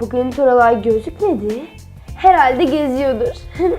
bugün hiç oralar gözükmedi. Herhalde geziyordur.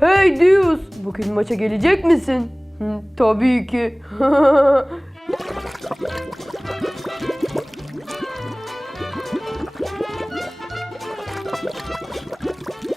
Hey Dius, bugün maça gelecek misin? Hı, tabii ki.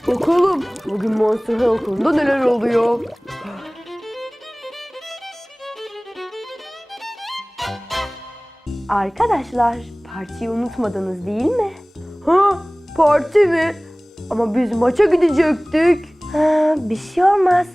Bakalım bugün Monster High okulunda neler oluyor? Arkadaşlar partiyi unutmadınız değil mi? Ha, parti mi? Ama biz maça gidecektik. Ha, bir şey olmaz.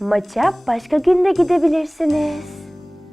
Maça başka günde gidebilirsiniz.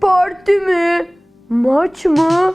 Parti mi? Maç mı?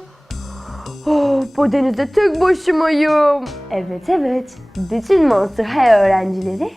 Oh, bu denizde tek başımayım. Evet evet. Bütün Monster High öğrencileri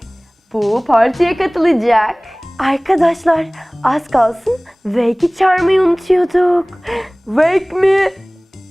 bu partiye katılacak. Arkadaşlar az kalsın Wake'i çağırmayı unutuyorduk. Wake mi?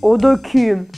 O da kim?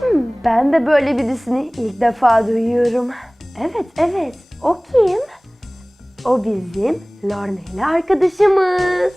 Hmm, Ben de böyle birisini ilk defa duyuyorum. Evet evet o kim? O bizim Lorna ile arkadaşımız.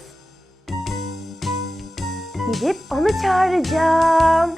Gidip onu çağıracağım.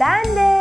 Ben de.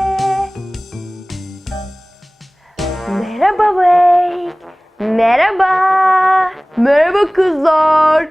Merhaba Wake. Merhaba. Merhaba kızlar.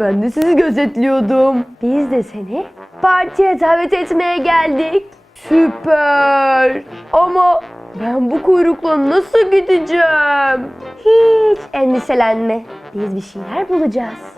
Ben de sizi gözetliyordum. Biz de seni partiye davet etmeye geldik. Süper. Ama ben bu kuyrukla nasıl gideceğim? Hiç endişelenme. Biz bir şeyler bulacağız.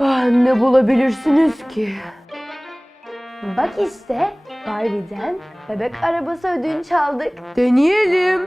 Ah, ne bulabilirsiniz ki? Bak işte Barbie'den bebek arabası ödünç aldık. Deneyelim.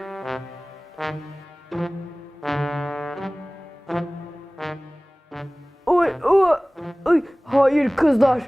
Oy, oy, oy. Hayır kızlar.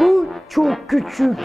Bu çok küçük.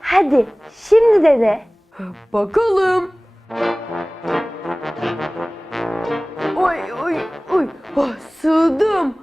Hadi şimdi dene. Bakalım. Oy oy oy. Ah, sığdım.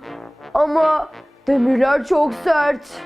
Ama demirler çok sert.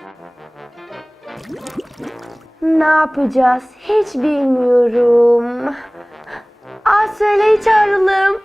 Ne yapacağız hiç bilmiyorum. Asya'yı çağıralım.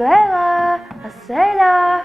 Asuela, Asuela.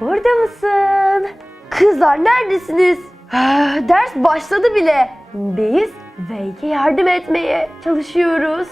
Burada mısın? Kızlar neredesiniz? Ah, Ders başladı bile. Biz Wake'e yardım etmeye çalışıyoruz.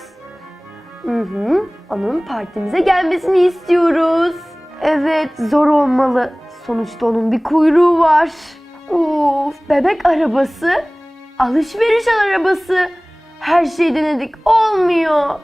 Hı hı, onun partimize gelmesini istiyoruz. Evet, zor olmalı. Sonuçta onun bir kuyruğu var. Of, bebek arabası, alışveriş arabası. Her şeyi denedik, olmuyor.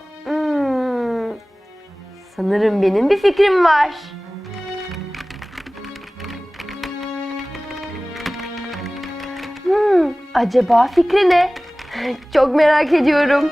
Sanırım benim bir fikrim var. Hmm, acaba fikri ne? Çok merak ediyorum.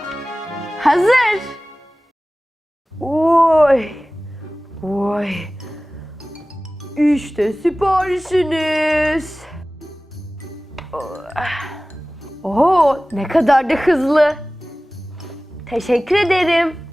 Hazır. Oy. Oy. İşte siparişiniz. Oo, ne kadar da hızlı. Teşekkür ederim.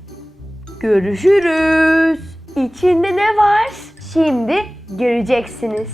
Görüşürüz. İçinde ne var? Şimdi göreceksiniz.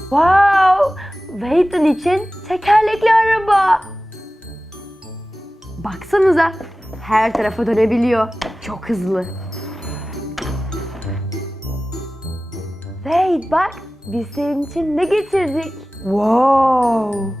Wow! Wayton için tekerlekli araba. Baksanıza her tarafa dönebiliyor. Çok hızlı. Wade bak biz senin için ne getirdik? Wow.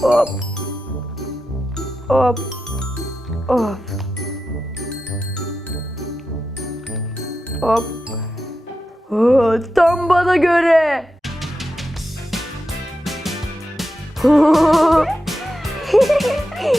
Hop. Hop. Hop. Hop. Aa, tam bana göre.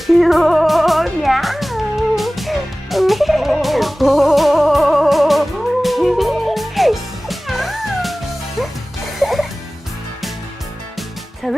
Ya.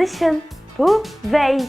Tanışın bu Wade.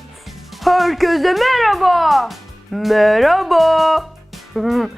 Herkese merhaba. Merhaba.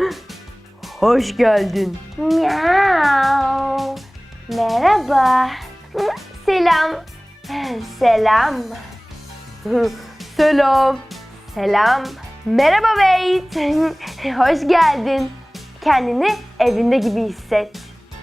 Hoş geldin. Miau. Merhaba. Selam. Selam. Selam. Selam. Merhaba Wade. Hoş geldin. Kendini evinde gibi hisset.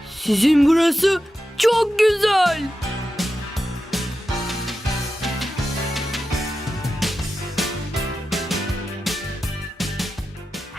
Sizin burası çok güzel.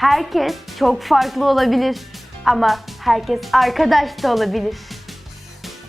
Herkes çok farklı olabilir ama herkes arkadaş da olabilir.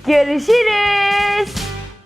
Görüşürüz.